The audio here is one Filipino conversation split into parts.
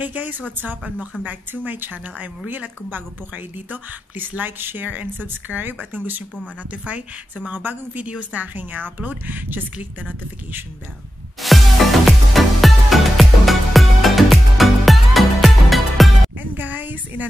Hey guys, what's up? And welcome back to my channel. I'm Real at kung bago po kayo dito, please like, share, and subscribe. At kung gusto niyo po ma-notify sa mga bagong videos na aking upload, just click the notification bell.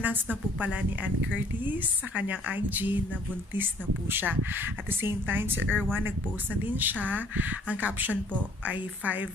Guys, inannounce na po pala ni Ann Curtis sa kanyang IG na buntis na po siya. At the same time, si Erwan nag-post na din siya. Ang caption po ay 5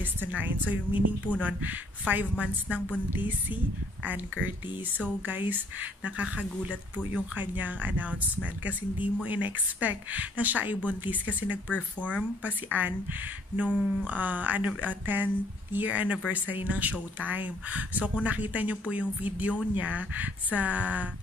is to 9. So, yung meaning po nun, 5 months nang buntis si Ann Curtis. So, guys, nakakagulat po yung kanyang announcement kasi hindi mo in-expect na siya ay buntis kasi nag-perform pa si Ann nung uh, uh, 10th year anniversary ng Showtime. So, kung nakita nyo po yung video niya sa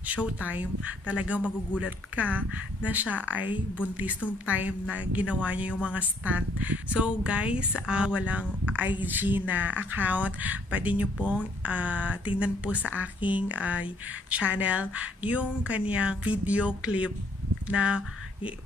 Showtime, talagang magugulat ka na siya ay buntis nung time na ginawa niya yung mga stunt. So guys, uh, walang IG na account. Pwede nyo pong uh, tingnan po sa aking uh, channel yung kanyang video clip na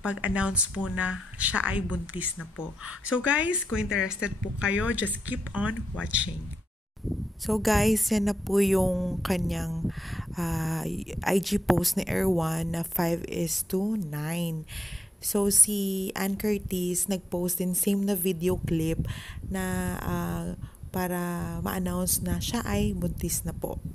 pag-announce po na siya ay buntis na po. So guys, kung interested po kayo, just keep on watching. So guys, yan na po yung kanyang uh, IG post ni Erwan na 5 is to 9. So si Ann Curtis nag-post din same na video clip na uh, para ma-announce na siya ay buntis na po.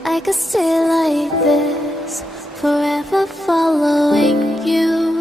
I could stay like this Forever following you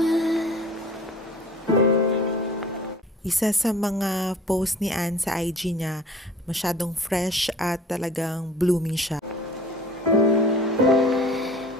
isa sa mga post ni Anne sa IG niya, masyadong fresh at talagang blooming siya.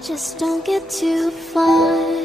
Just don't get too far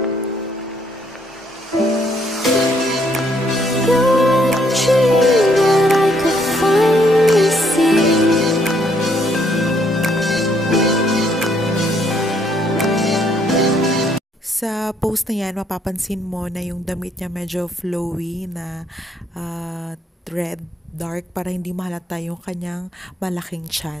post na yan, mapapansin mo na yung damit niya medyo flowy na uh, red, dark para hindi mahalata yung kanyang malaking chan.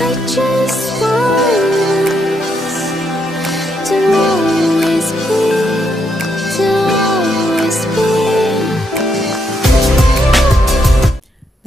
I just want to always be, to always be.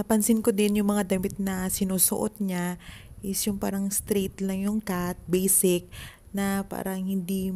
Napansin ko din yung mga damit na sinusuot niya is yung parang straight lang yung cut, basic, na parang hindi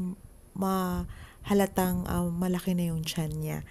mahalatang uh, malaki na yung chan niya.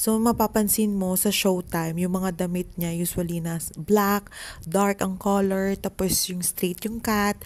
So, mapapansin mo sa showtime, yung mga damit niya usually na black, dark ang color, tapos yung straight yung cut,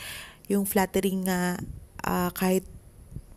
yung flattering nga uh, kahit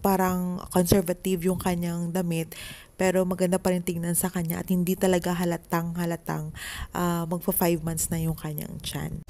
parang conservative yung kanyang damit, pero maganda pa rin tingnan sa kanya at hindi talaga halatang halatang uh, magpa 5 months na yung kanyang chan.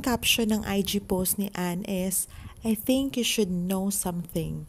Yung caption ng IG post ni Anne is, I think you should know something.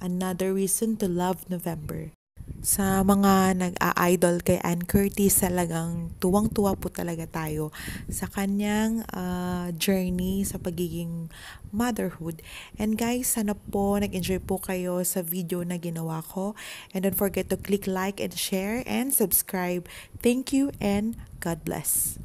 Another reason to love November. Sa mga nag-a-idol kay Anne Curtis, talagang tuwang-tuwa po talaga tayo sa kanyang uh, journey sa pagiging motherhood. And guys, sana po nag-enjoy po kayo sa video na ginawa ko. And don't forget to click like and share and subscribe. Thank you and God bless.